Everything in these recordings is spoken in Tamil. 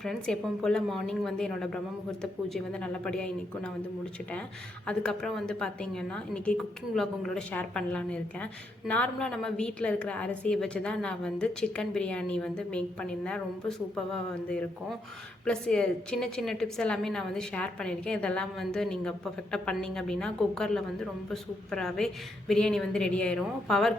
ஃப்ரெண்ட்ஸ் எப்பவும் போல் மார்னிங் வந்து என்னோடய பிரம்ம முகூர்த்த பூஜை வந்து நல்லபடியாக இன்றைக்கும் நான் வந்து முடிச்சுட்டேன். அதுக்கப்புறம் வந்து பார்த்தீங்கன்னா இன்றைக்கி குக்கிங் vlog உங்களோட ஷேர் பண்ணலான்னு இருக்கேன். நார்மலாக நம்ம வீட்டில் இருக்கிற அரிசியை வச்சு தான் நான் வந்து சிக்கன் பிரியாணி வந்து மேக் பண்ணியிருந்தேன். ரொம்ப சூப்பராக வந்து இருக்கும். ப்ளஸ் சின்ன சின்ன டிப்ஸ் எல்லாமே நான் வந்து ஷேர் பண்ணியிருக்கேன். இதெல்லாம் வந்து நீங்கள் பர்ஃபெக்டாக பண்ணீங்க அப்படின்னா குக்கரில் வந்து ரொம்ப சூப்பராகவே பிரியாணி வந்து ரெடி ஆயிரும். பவர்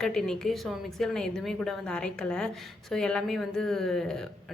கட் இன்றைக்கி ஸோ மிக்சியில் நான் எதுவுமே கூட வந்து அரைக்கலை. ஸோ எல்லாமே வந்து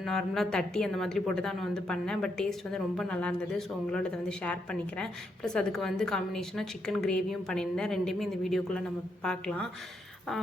நார்மலாக தட்டி அந்த மாதிரி போட்டு தான் நான் வந்து பண்ணேன். பட் டேஸ்ட் வந்து ரொம்ப நல்லா இருந்தது. ஸோ உங்களோட இதை வந்து ஷேர் பண்ணிக்கிறேன். ப்ளஸ் அதுக்கு வந்து காம்பினேஷனாக சிக்கன் கிரேவியும் பண்ணியிருந்தேன். ரெண்டுமே இந்த வீடியோக்குள்ளே நம்ம பார்க்கலாம்.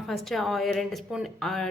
ஃபஸ்ட்டு ரெண்டு ஸ்பூன்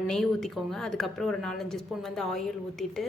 நெய் ஊற்றிக்கோங்க அதுக்கப்புறம் ஒரு நாலஞ்சு ஸ்பூன் வந்து ஆயில் ஊற்றிட்டு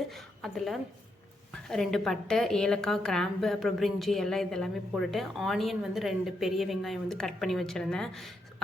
அதில் ரெண்டு பட்டை ஏலக்காய் கிராம்பு அப்புறம் பிரிஞ்சி எல்லாம் இதெல்லாமே போட்டுட்டு ஆனியன் வந்து ரெண்டு பெரிய வெங்காயம் வந்து கட் பண்ணி வச்சுருந்தேன்.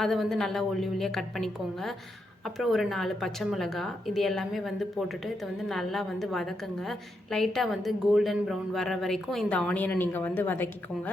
அதை வந்து நல்லா ஒல்லி ஒல்லியாக கட் பண்ணிக்கோங்க. அப்புறம் ஒரு நாலு பச்சை மிளகா இது எல்லாமே வந்து போட்டுட்டு இதை வந்து நல்லா வந்து வதக்குங்க. லைட்டாக வந்து கோல்டன் ப்ரௌன் வர வரைக்கும் இந்த ஆனியனை நீங்கள் வந்து வதக்கிக்கோங்க.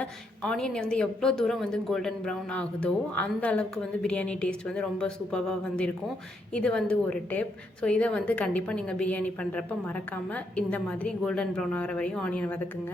ஆனியன் வந்து எவ்வளோ தூரம் வந்து கோல்டன் ப்ரௌன் ஆகுதோ அந்த அளவுக்கு வந்து பிரியாணி டேஸ்ட் வந்து ரொம்ப சூப்பராக வந்து இருக்கும். இது வந்து ஒரு டேப் ஸோ இதை வந்து கண்டிப்பாக நீங்கள் பிரியாணி பண்ணுறப்ப மறக்காமல் இந்த மாதிரி கோல்டன் ப்ரௌன் ஆகிற வரையும் ஆனியன் வதக்குங்க.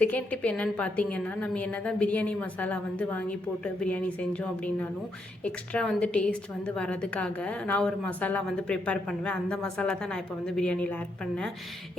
செகண்ட் டிப் என்னன்னு பார்த்தீங்கன்னா நம்ம என்ன தான் பிரியாணி மசாலா வந்து வாங்கி போட்டு பிரியாணி செஞ்சோம் அப்படின்னாலும் எக்ஸ்ட்ரா வந்து டேஸ்ட் வந்து வரதுக்காக நான் ஒரு மசாலா வந்து ப்ரிப்பேர் பண்ணுவேன். அந்த மசாலா தான் நான் இப்போ வந்து பிரியாணியில் ஆட் பண்ணேன்.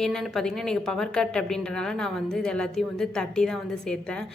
என்னென்னு பார்த்தீங்கன்னா எனக்கு பவர் கட் அப்படின்றனால நான் வந்து இது எல்லாத்தையும் வந்து தட்டி தான் வந்து சேர்த்தேன்.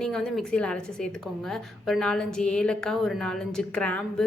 நீங்கள் வந்து மிக்சியில் அரைச்சி சேர்த்துக்கோங்க. ஒரு நாலஞ்சு ஏலக்காய் ஒரு நாலஞ்சு கிராம்பு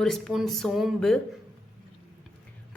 ஒரு ஸ்பூன் சோம்பு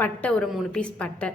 பட்டை ஒரு மூணு பீஸ் பட்டை.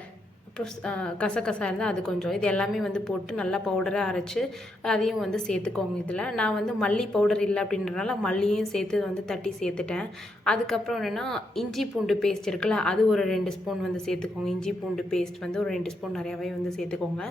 கசகசா இருந்தால் அது கொஞ்சம். இது எல்லாமே வந்து போட்டு நல்லா பவுடராக அரைச்சி அதையும் வந்து சேர்த்துக்கோங்க இதில். நான் வந்து மல்லி பவுடர் இல்லை அப்படின்றனால மல்லியும் சேர்த்து வந்து தட்டி சேர்த்துட்டேன். அதுக்கப்புறம் என்னென்னா இஞ்சி பூண்டு பேஸ்ட் இருக்குல்ல அது ஒரு ரெண்டு ஸ்பூன் வந்து சேர்த்துக்கோங்க. இஞ்சி பூண்டு பேஸ்ட் வந்து ஒரு ரெண்டு ஸ்பூன் நிறையாவே வந்து சேர்த்துக்கோங்க.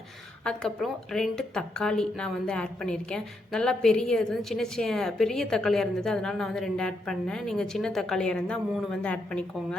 அதுக்கப்புறம் ரெண்டு தக்காளி நான் வந்து ஆட் பண்ணியிருக்கேன். நல்லா பெரிய இது வந்து சின்ன சின்ன பெரிய தக்காளியாக இருந்தது அதனால் நான் வந்து ரெண்டு ஆட் பண்ணேன். நீங்கள் சின்ன தக்காளியாக இருந்தால் மூணு வந்து ஆட் பண்ணிக்கோங்க.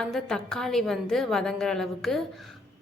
அந்த தக்காளி வந்து வதங்குற அளவுக்கு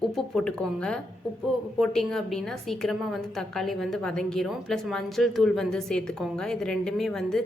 உப்பு போட்டுக்கோங்க. உப்பு போட்டிங்க அப்படின்னா சீக்கிரமாக வந்து தக்காளி வந்து வதங்கிரும். ப்ளஸ் மஞ்சள் தூள் வந்து சேர்த்துக்கோங்க. இது ரெண்டுமே வந்து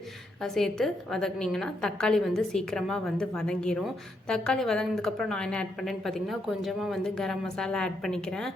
சேர்த்து வதக்குனிங்கன்னா தக்காளி வந்து சீக்கிரமாக வந்து வதங்கிரும். தக்காளி வதங்கினதுக்கப்புறம் நான் என்ன ஆட் பண்ணேன்னு பார்த்தீங்கன்னா கொஞ்சமாக வந்து கரம் மசாலா ஆட் பண்ணிக்கிறேன்.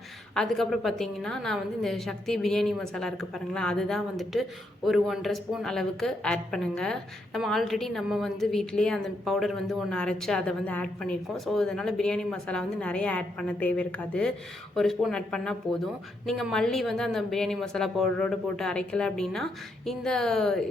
அதுக்கப்புறம் பார்த்தீங்கன்னா நான் வந்து இந்த சக்தி பிரியாணி மசாலா இருக்குது பாருங்களேன் அதுதான் வந்துட்டு ஒரு ஒன்றரை ஸ்பூன் அளவுக்கு ஆட் பண்ணுங்கள் நம்ம ஆல்ரெடி நம்ம வந்து வீட்டிலேயே அந்த பவுடர் வந்து ஒன்று அரைச்சி அதை வந்து ஆட் பண்ணியிருக்கோம் ஸோ அதனால் பிரியாணி மசாலா வந்து நிறைய ஆட் பண்ண தேவை இருக்காது. ஒரு ஸ்பூன் ஆட் பண்ணால் போதும். நீங்கள் மல்லி வந்து அந்த பிரியாணி மசாலா பவுடரோடு போட்டு அரைக்கல அப்படின்னா இந்த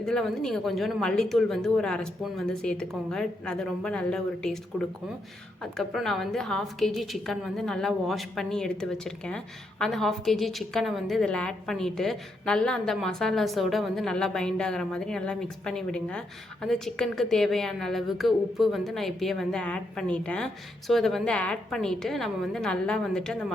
இதில் வந்து நீங்கள் கொஞ்சோண்டு மல்லித்தூள் வந்து ஒரு அரை ஸ்பூன் வந்து சேர்த்துக்கோங்க. அது ரொம்ப நல்ல ஒரு டேஸ்ட் கொடுக்கும். அதுக்கப்புறம் நான் வந்து ஹாஃப் கேஜி சிக்கன் வந்து நல்லா வாஷ் பண்ணி எடுத்து வச்சுருக்கேன். அந்த ஹாஃப் கேஜி சிக்கனை வந்து இதில் ஆட் பண்ணிவிட்டு நல்லா அந்த மசாலாஸோட வந்து நல்லா பைண்ட் ஆகிற மாதிரி நல்லா மிக்ஸ் பண்ணி விடுங்க. அந்த சிக்கனுக்கு தேவையான அளவுக்கு உப்பு வந்து நான் இப்பயே வந்து ஆட் பண்ணிட்டேன். ஸோ அதை வந்து ஆட் பண்ணிவிட்டு நம்ம வந்து நல்லா வந்துட்டு அந்த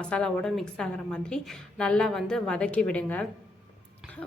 மசாலாவோட மிக்ஸ் ஆகிற மாதிரி நல்லா வந்து வதக்கி விடுங்க.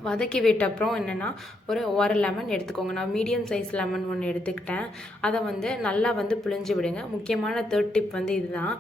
வதக்கி விட்ட அப்புறம் என்னென்னா ஒரு ஒரு லெமன் எடுத்துக்கோங்க. நான் மீடியம் சைஸ் லெமன் ஒன்று எடுத்துக்கிட்டேன். அதை வந்து நல்லா வந்து புழிஞ்சு விடுங்க. முக்கியமான தேர்ட் டிப் வந்து இதுதான்.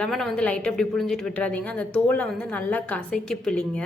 லெமனை வந்து லைட்டாக அப்படி புழிஞ்சிட்டு விட்டுறாதீங்க. அந்த தோலை வந்து நல்லா கசக்கி பிழிங்க.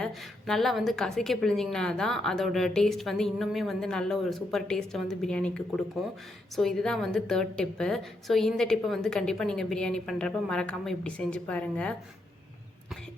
நல்லா வந்து கசக்கி பிழிஞ்சிங்கன்னா தான் அதோட டேஸ்ட் வந்து இன்னுமே வந்து நல்ல ஒரு சூப்பர் டேஸ்ட்டை வந்து பிரியாணிக்கு கொடுக்கும். ஸோ இதுதான் வந்து தேர்ட் டிப்பு ஸோ இந்த டிப்பை வந்து கண்டிப்பாக நீங்கள் பிரியாணி பண்ணுறப்ப மறக்காமல் இப்படி செஞ்சு பாருங்கள்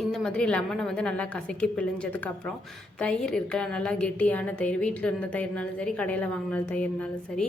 இந்த மாதிரி லெமனை வந்து நல்லா கசக்கி பிழிஞ்சதுக்கப்புறம் தயிர் இருக்கிற நல்லா கெட்டியான தயிர். வீட்டில் இருந்த தயிர்னாலும் சரி கடையில் வாங்கின தயிர்னாலும் சரி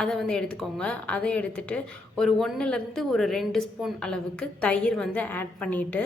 அதை வந்து எடுத்துக்கோங்க. அதை எடுத்துட்டு ஒரு ஒன்றுலேருந்து ஒரு ரெண்டு ஸ்பூன் அளவுக்கு தயிர் வந்து ஆட் பண்ணிவிட்டு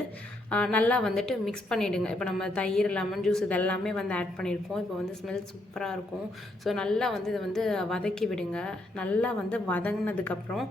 நல்லா வந்துட்டு மிக்ஸ் பண்ணிவிடுங்க இப்போ நம்ம தயிர் லெமன் ஜூஸ் இதெல்லாமே வந்து ஆட் பண்ணியிருக்கோம். இப்போ வந்து ஸ்மெல் சூப்பராக இருக்கும். ஸோ நல்லா வந்து இதை வந்து வதக்கி விடுங்க. நல்லா வந்து வதங்கினதுக்கப்புறம்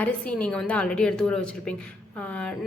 அரிசி நீங்கள் வந்து ஆல்ரெடி எடுத்து ஊற வச்சுருப்பீங்க.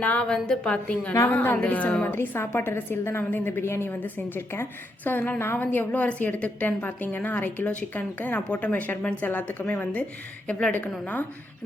நான் வந்து பார்த்தீங்கன்னா நான் வந்து ஆல்ரெடி சொன்ன மாதிரி சாப்பாட்டு அரிசியில் தான் நான் வந்து இந்த பிரியாணி வந்து செஞ்சுருக்கேன். ஸோ அதனால் நான் வந்து எவ்வளோ அரிசி எடுத்துக்கிட்டேன்னு பார்த்தீங்கன்னா அரை கிலோ சிக்கனுக்கு நான் போட்ட மெஷர்மெண்ட்ஸ் எல்லாத்துக்குமே வந்து எவ்வளோ எடுக்கணும்னா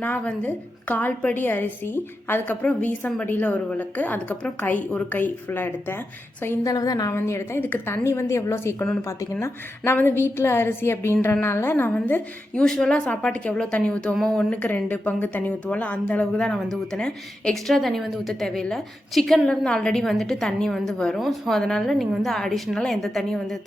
நான் வந்து கால்படி அரிசி அதுக்கப்புறம் வீசம்படியில் ஒரு விளக்கு அதுக்கப்புறம் கை ஒரு கை ஃபுல்லாக எடுத்தேன். ஸோ இந்த அளவு தான் நான் வந்து எடுத்தேன். இதுக்கு தண்ணி வந்து எவ்வளோ சேர்க்கணும்னு பார்த்தீங்கன்னா நான் வந்து வீட்டில் அரிசி அப்படின்றனால நான் வந்து யூஸ்வலாக சாப்பாட்டுக்கு எவ்வளோ தண்ணி ஊற்றுவோமோ ஒன்றுக்கு ரெண்டு பங்கு தண்ணி ஊற்றுவோம்ல அந்த அளவுக்கு தான் நான் வந்து ஊற்றினேன் எக்ஸ்ட்ரா தண்ணி வந்து ஊற்ற தேவையில்லை. சிக்கன்லேருந்து ஆல்ரெடி வந்துட்டு தண்ணி வந்து வரும். ஸோ அதனால் நீங்கள் வந்து அடிஷ்னலாக எந்த தண்ணியும் வந்து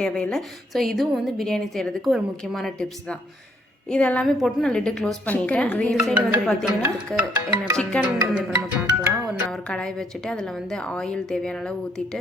தேவையில்லை. ஸோ இதுவும் வந்து பிரியாணி செய்கிறதுக்கு ஒரு முக்கியமான டிப்ஸ் தான். இது எல்லாமே போட்டு நான் லிட்டு க்ளோஸ் பண்ணிட்டேன். gravy இந்த சைடு வந்து பார்த்தீங்கன்னா என்ன Chicken சிக்கன் வந்து நம்ம பார்க்கலாம். ஒரு நான் ஒரு கடாய் வச்சுட்டு அதில் வந்து ஆயில் தேவையான அளவு ஊற்றிட்டு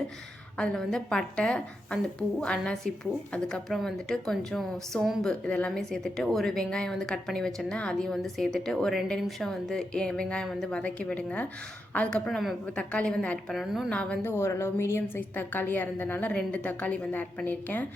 அதில் வந்து பட்டை அந்த பூ அன்னாசி பூ அதுக்கப்புறம் வந்துட்டு கொஞ்சம் சோம்பு இதெல்லாமே சேர்த்துட்டு ஒரு வெங்காயம் வந்து கட் பண்ணி வச்சிருந்தேன். அதையும் வந்து சேர்த்துட்டு ஒரு ரெண்டு நிமிஷம் வந்து எ- வெங்காயம் வந்து வதக்கி விடுங்க. அதுக்கப்புறம் நம்ம இப்போ தக்காளி வந்து ஆட் பண்ணணும். நான் வந்து ஓரளவு மீடியம் சைஸ் தக்காளியாக இருந்தனால ரெண்டு தக்காளி வந்து ஆட் பண்ணியிருக்கேன்.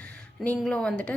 நீங்களும் வந்துட்டு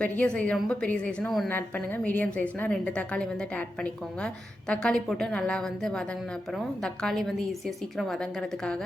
பெரிய சைஸ் ரொம்ப பெரிய சைஸ்னால் ஒன்று ஆட் பண்ணுங்கள் மீடியம் சைஸ்னால் ரெண்டு தக்காளி வந்துட்டு ஆட் பண்ணிக்கோங்க. தக்காளி போட்டு நல்லா வந்து வதங்கின அப்புறம் தக்காளி வந்து ஈஸியாக சீக்கிரம் வதங்குறதுக்காக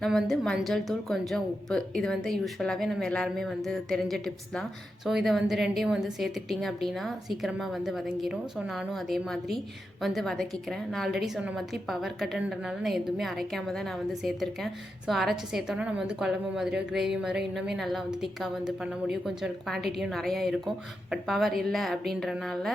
நம்ம வந்து மஞ்சள் தூள் கொஞ்சம் உப்பு. இது வந்து யூஸ்வலாகவே நம்ம எல்லாருமே வந்து தெரிஞ்ச டிப்ஸ் தான். ஸோ இதை வந்து ரெண்டையும் வந்து சேர்த்துக்கிட்டிங்க அப்படின்னா சீக்கிரமாக வந்து வதங்கிடும் ஸோ நானும் அதே மாதிரி வந்து வதக்கிக்கிறேன். நான் ஆல்ரெடி சொன்ன மாதிரி பவர் கட்டுன்றனால நான் எதுவுமே அரைக்காம தான் நான் வந்து சேர்த்துருக்கேன். ஸோ அரைச்சி சேர்த்தோன்னா நம்ம வந்து குழம்பு மாதிரியோ கிரேவி மாதிரியோ இன்னுமே நல்லா வந்து திக்காக வந்து பண்ண முடியும். கொஞ்சம் குவான்டிட்டியும் நிறையா இருக்கும். பட் பவர் இல்லை அப்படின்றனால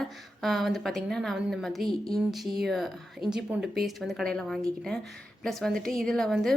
வந்து பார்த்திங்கன்னா நான் வந்து இந்த மாதிரி இஞ்சி இஞ்சி பூண்டு பேஸ்ட் வந்து கடையில் வாங்கிக்கிட்டேன். ப்ளஸ் வந்துட்டு இதில் வந்து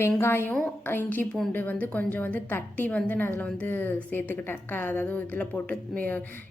வெங்காயம் இஞ்சி பூண்டு வந்து கொஞ்சம் வந்து தட்டி வந்து நான் அதில் வந்து சேர்த்துக்கிட்டேன். க அதாவது இதில் போட்டு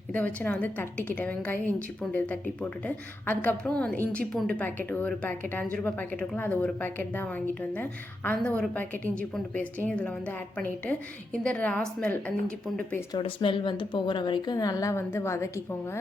இதை வச்சு நான் வந்து தட்டிக்கிட்டேன். வெங்காயம் இஞ்சி பூண்டு இதை தட்டி போட்டுட்டு அதுக்கப்புறம் அந்த இஞ்சி பூண்டு பாக்கெட் ஒரு பேக்கெட் அஞ்சு ரூபாய் பேக்கெட் இருக்குல்ல அது ஒரு பாக்கெட் தான் வாங்கிட்டு வந்தேன். அந்த ஒரு பாக்கெட் இஞ்சி பூண்டு பேஸ்ட்டையும் இதில் வந்து ஆட் பண்ணிவிட்டு இந்த ரா ஸ்மெல் அந்த இஞ்சி பூண்டு பேஸ்ட்டோட ஸ்மெல் வந்து போகிற வரைக்கும் நல்லா வந்து வதக்கிக்கோங்க.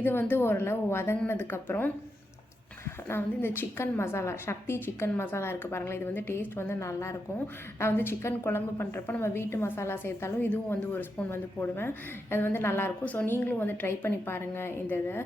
இது வந்து ஓரளவு வதங்கினதுக்கப்புறம் நான் வந்து இந்த சிக்கன் மசாலா சக்தி சிக்கன் மசாலா இருக்குது பாருங்களேன். இது வந்து டேஸ்ட் வந்து நல்லாயிருக்கும். நான் வந்து சிக்கன் குழம்பு பண்ணுறப்ப நம்ம வீட்டு மசாலா சேர்த்தாலும் இதுவும் வந்து ஒரு ஸ்பூன் வந்து போடுவேன். அது வந்து நல்லாயிருக்கும். ஸோ நீங்களும் வந்து ட்ரை பண்ணி பாருங்கள் இந்த இதை.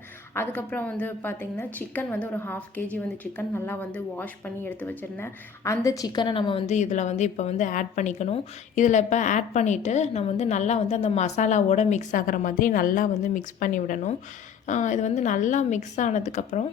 அதுக்கப்புறம் வந்து பார்த்திங்கன்னா சிக்கன் வந்து ஒரு ஹாஃப் கேஜி வந்து சிக்கன் நல்லா வந்து வாஷ் பண்ணி எடுத்து வச்சுருந்தேன். அந்த சிக்கனை நம்ம வந்து இதில் வந்து இப்போ வந்து ஆட் பண்ணிக்கணும். இதில் இப்போ ஆட் பண்ணிவிட்டு நம்ம வந்து நல்லா வந்து அந்த மசாலாவோட மிக்ஸ் ஆகிற மாதிரி நல்லா வந்து மிக்ஸ் பண்ணி விடணும். இது வந்து நல்லா மிக்ஸ் ஆனதுக்கப்புறம்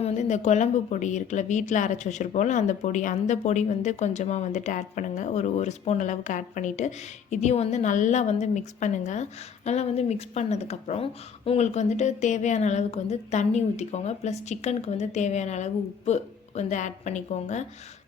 வந்து இந்த குழம்பு பொடி இருக்குல்ல வீட்டில் அரைச்சி வச்சுருப்போம்ல அந்த பொடி அந்த பொடி வந்து கொஞ்சமாக வந்துட்டு ஆட் பண்ணுங்கள் ஒரு ஒரு ஸ்பூன் அளவுக்கு ஆட் பண்ணிவிட்டு இதையும் வந்து நல்லா வந்து மிக்ஸ் பண்ணுங்கள் நல்லா வந்து மிக்ஸ் பண்ணதுக்கப்புறம் உங்களுக்கு வந்துட்டு தேவையான அளவுக்கு வந்து தண்ணி ஊற்றிக்கோங்க ப்ளஸ் சிக்கனுக்கு வந்து தேவையான அளவு உப்பு வந்து ஆட் பண்ணிக்கோங்க.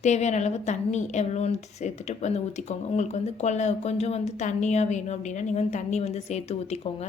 தேவையான அளவு தண்ணி எவ்வளோன்னு சேர்த்துட்டு வந்து ஊற்றிக்கோங்க உங்களுக்கு வந்து கொல கொஞ்சம் வந்து தண்ணியாக வேணும் அப்படின்னா நீங்கள் வந்து தண்ணி வந்து சேர்த்து ஊற்றிக்கோங்க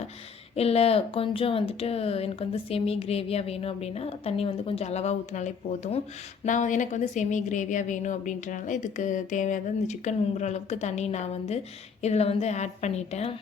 இல்லை கொஞ்சம் வந்துட்டு எனக்கு வந்து செமி கிரேவியாக வேணும் அப்படின்னா தண்ணி வந்து கொஞ்சம் அளவாக ஊற்றினாலே போதும். நான் எனக்கு வந்து செமி கிரேவியாக வேணும் அப்படின்றனால இதுக்கு தேவையான இந்த சிக்கன் முங்குற அளவுக்கு தண்ணி நான் வந்து இதில் வந்து ஆட் பண்ணிட்டேன்.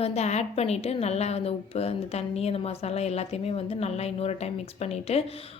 வந்து ஆட் பண்ணிவிட்டு நல்லா அந்த உப்பு அந்த தண்ணி அந்த மசாலா எல்லாத்தையுமே வந்து நல்லா இன்னொரு டைம் மிக்ஸ் பண்ணிவிட்டு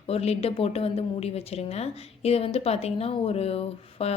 ஒரு லிட்டை போட்டு வந்து மூடி வச்சுருங்க. இது வந்து பார்த்திங்கன்னா ஒரு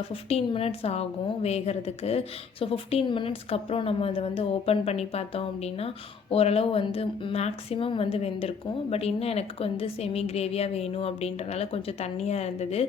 ஃபிஃப்டீன் மினிட்ஸ் ஆகும் வேகிறதுக்கு. ஸோ ஃபிஃப்டீன் மினிட்ஸ்க்கு அப்புறம் நம்ம அதை வந்து ஓப்பன் பண்ணி பார்த்தோம் அப்படின்னா ஓரளவு வந்து மேக்ஸிமம் வந்து வெந்திருக்கும். பட் இன்னும் எனக்கு வந்து செமி கிரேவியாக வேணும் அப்படின்றனால கொஞ்சம் தண்ணியாக இருந்தது.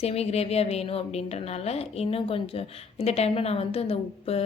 செமி கிரேவியாக வேணும் அப்படின்றனால இன்னும் கொஞ்சம் இந்த டைமில் நான் வந்து அந்த உப்பு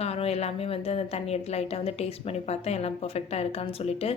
காரம் எல்லாமே வந்து அந்த தண்ணி எடுத்து லைட்டாக வந்து டேஸ்ட் பண்ணி பார்த்தேன் எல்லாம் பர்ஃபெக்டாக இருக்கான்னு சொல்லிட்டு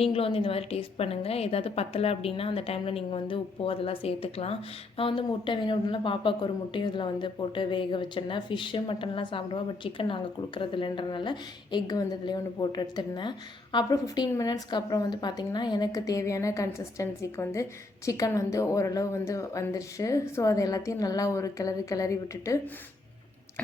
நீங்களும் வந்து இந்த மாதிரி டேஸ்ட் பண்ணுங்கள் ஏதாவது பத்தலை அப்படின்னா அந்த டைமில் நீங்கள் வந்து உப்பு அதெல்லாம் சேர்த்துக்கலாம். நான் வந்து முட்டை வேணும் அப்படின்னா பாப்பாவுக்கு ஒரு முட்டையும் இதில் வந்து போட்டு வேக வச்சிருந்தேன். ஃபிஷ்ஷு மட்டன்லாம் சாப்பிடுவோம் பட் சிக்கன் நாங்கள் கொடுக்குறது இல்லைன்றனால எக் வந்து இதுலேயே ஒன்று போட்டு எடுத்துருந்தேன். அப்புறம் ஃபிஃப்டீன் மினிட்ஸ்க்கு அப்புறம் வந்து பார்த்திங்கன்னா எனக்கு தேவையான கன்சிஸ்டன்சிக்கு வந்து சிக்கன் வந்து ஓரளவு வந்து வந்துருச்சு. ஸோ அது எல்லாத்தையும் நல்லா ஒரு கிளறி கிளறி விட்டுட்டு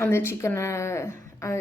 அந்த சிக்கனை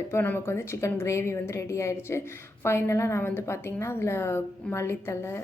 இப்போ நமக்கு வந்து சிக்கன் கிரேவி வந்து ரெடி ஆயிடுச்சு. ஃபைனலாக நான் வந்து பார்த்திங்கன்னா அதில் மல்லித்தலை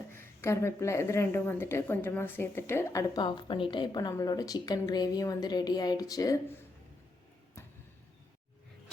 கருவேப்பிலை இது ரெண்டும் வந்துட்டு கொஞ்சமாக சேர்த்துட்டு அடுப்பை ஆஃப் பண்ணிவிட்டேன் இப்போ நம்மளோட சிக்கன் கிரேவியும் வந்து ரெடி ஆயிடுச்சு.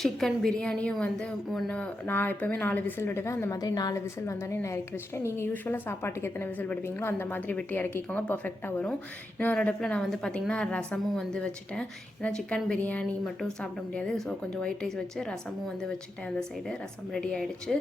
சிக்கன் பிரியாணியும் வந்து ஒன்று நான் எப்போவுமே நாலு விசில் விடுவேன். அந்த மாதிரி நாலு விசில் வந்தோடனே நான் இறக்கி வச்சுட்டேன். நீங்கள் யூஸ்வலாக சாப்பாட்டுக்கு எத்தனை விசில் விடுவீங்களோ அந்த மாதிரி விட்டு இறக்கிக்கோங்க. பர்ஃபெக்டாக வரும். இன்னொரு அடுப்பில் நான் வந்து பார்த்திங்கன்னா ரசமும் வந்து வச்சுட்டேன். ஏன்னா சிக்கன் பிரியாணி மட்டும் சாப்பிட முடியாது. ஸோ கொஞ்சம் ஒயிட் ரைஸ் வச்சு ரசமும் வந்து வச்சுட்டேன் அந்த சைடு ரசம் ரெடி ஆகிடுச்சு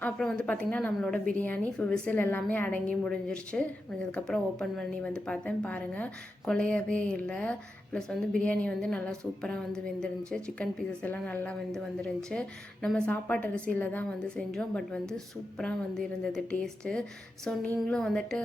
அப்புறம் வந்து பார்த்திங்கன்னா நம்மளோட பிரியாணி விசில் எல்லாமே அடங்கி முடிஞ்சிருச்சு. முடிஞ்சதுக்கப்புறம் ஓப்பன் பண்ணி வந்து பார்த்தேன். பாருங்கள் குலையவே இல்லை. ப்ளஸ் வந்து பிரியாணி வந்து நல்லா சூப்பராக வந்து வெந்துருந்துச்சு. சிக்கன் பீசஸ் எல்லாம் நல்லா வெந்து வந்துருந்துச்சு. நம்ம சாப்பாட்டு அரிசியில் தான் வந்து செஞ்சோம். பட் வந்து சூப்பராக வந்து இருந்தது டேஸ்ட்டு ஸோ நீங்களும் வந்துட்டு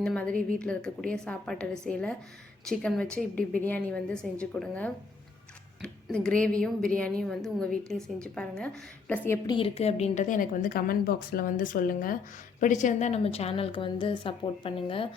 இந்த மாதிரி வீட்டில் இருக்கக்கூடிய சாப்பாட்டு அரிசியில் சிக்கன் வச்சு இப்படி பிரியாணி வந்து செஞ்சு கொடுங்க. இந்த கிரேவியும் பிரியாணியும் வந்து உங்கள் வீட்லேயும் செஞ்சு பாருங்கள் ப்ளஸ் எப்படி இருக்குது அப்படின்றத எனக்கு வந்து கமெண்ட் பாக்ஸில் வந்து சொல்லுங்கள் பிடிச்சிருந்தா நம்ம சேனலுக்கு வந்து சப்போர்ட் பண்ணுங்கள்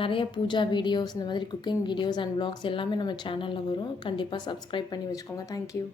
நிறைய பூஜா வீடியோஸ் இந்த மாதிரி குக்கிங் வீடியோஸ் அண்ட் ப்ளாக்ஸ் எல்லாமே நம்ம சேனலில் வரும். கண்டிப்பாக சப்ஸ்கிரைப் பண்ணி வச்சுக்கோங்க. தேங்க்யூ